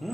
Kia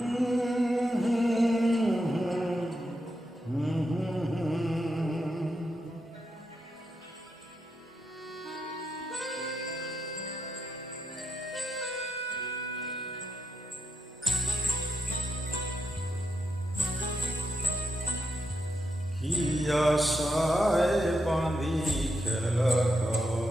sae bandhi kelaka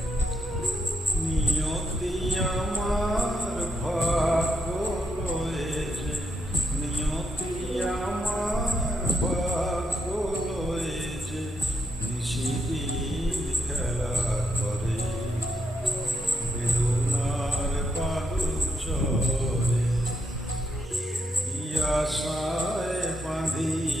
আশায় বাঁধি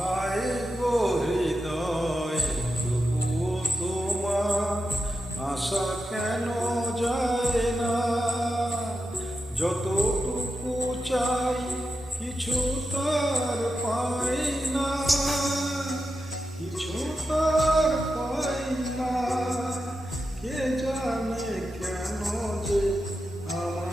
I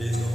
Listo.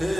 ওঠে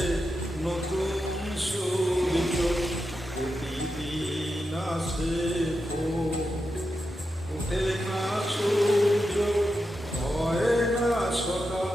নতুন সূর্য প্রতিদিন আসে ওঠে না সূর্য, হয় না সকা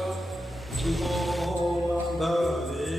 জীবন আন্ধারে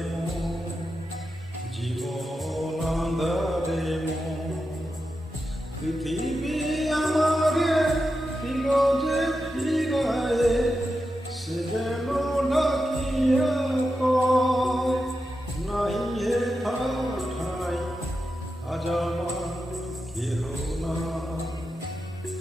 জীবন আন্ধারে পৃথিবী আমারে ফিরো যে ফিরায়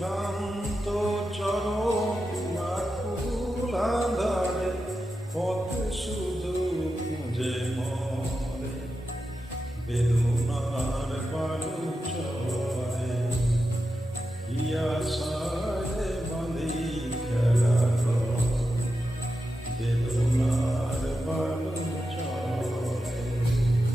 ক্লান্ত চরণ না কুল আধারে পথ